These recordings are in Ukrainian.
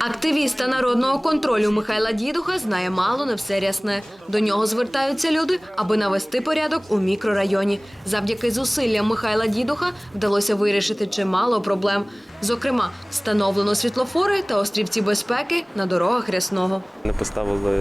Активіста народного контролю Михайла Дідуха знає мало не все рясне. До нього звертаються люди, аби навести порядок у мікрорайоні. Завдяки зусиллям Михайла Дідуха вдалося вирішити чимало проблем. Зокрема, встановлено світлофори та острівці безпеки на дорогах рясного. Не поставили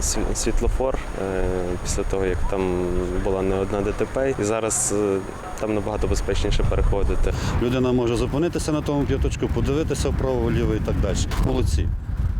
сві- світлофор е, після того, як там була не одна ДТП, і зараз е, там набагато безпечніше переходити. Людина може зупинитися на тому п'яточку, подивитися вправо, вліво і так далі. Молодці.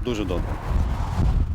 Дуже добре.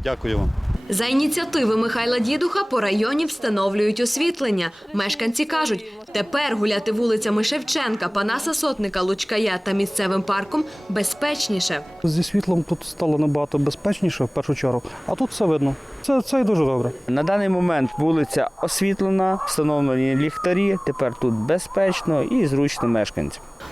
Дякую вам. За ініціативи Михайла Дідуха по районі встановлюють освітлення. Мешканці кажуть, тепер гуляти вулицями Шевченка, Панаса Сотника, Лучкая та місцевим парком безпечніше. Зі світлом тут стало набагато безпечніше в першу чергу, а тут все видно. Це, це і дуже добре. На даний момент вулиця освітлена, встановлені ліхтарі. Тепер тут безпечно і зручно мешканцям.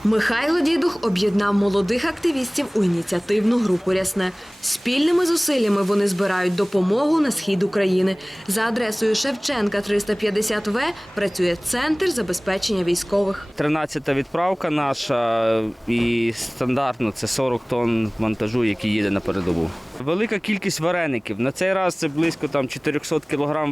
Михайло Дідух об'єднав молодих активістів у ініціативну групу Рясне. Спільними зусиллями вони збирають допомогу на схід України. За адресою Шевченка 350В працює центр забезпечення військових. 13-та відправка наша і стандартно це 40 тонн вантажу, який їде на передову. Велика кількість вареників. На цей раз це близько там 400 кг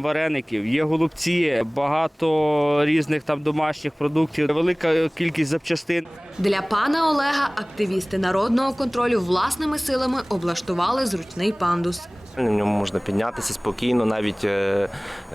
вареників. Є голубці, багато різних там домашніх продуктів, велика кількість запчастин. Для пана Олега активісти народного контролю власними силами облаштували зручний пандус. На ньому можна піднятися спокійно, навіть е,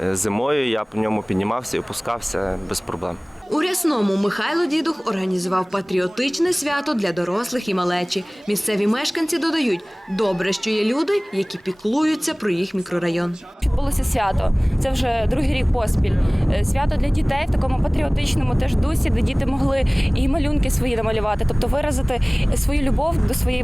е, зимою я по ньому піднімався і опускався без проблем. У Рясному Михайло Дідух організував патріотичне свято для дорослих і малечі. Місцеві мешканці додають, добре, що є люди, які піклуються про їх мікрорайон. Відбулося свято. Це вже другий рік поспіль. Е, Свято для дітей в такому патріотичному теж дусі, де діти могли і малюнки свої намалювати, тобто виразити свою любов до своєї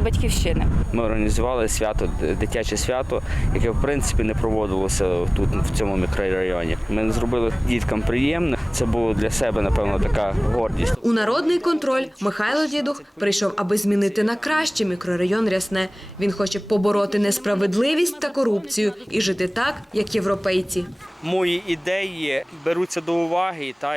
батьківщини. Ми організували свято, дитяче свято, яке в принципі не проводилося тут в цьому мікрорайоні. Ми зробили діткам приємно. Це було для себе напевно така гордість. У народний контроль Михайло Дідух прийшов, аби змінити на краще мікрорайон Рясне. Він хоче побороти несправедливість та корупцію і жити так, як європейці. Мої ідеї беруться до уваги та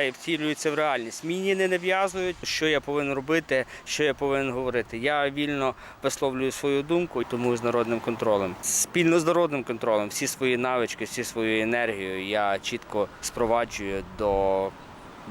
і втілюються в реальність. Мені не нав'язують, що я повинен робити, що я повинен говорити. Я вільно висловлюю свою думку, тому з народним контролем. Спільно з народним контролем всі свої навички, всі свою енергію я чітко спроваджую до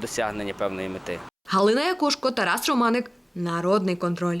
досягнення певної мети. Галина Якушко, Тарас Романик. Народний контроль.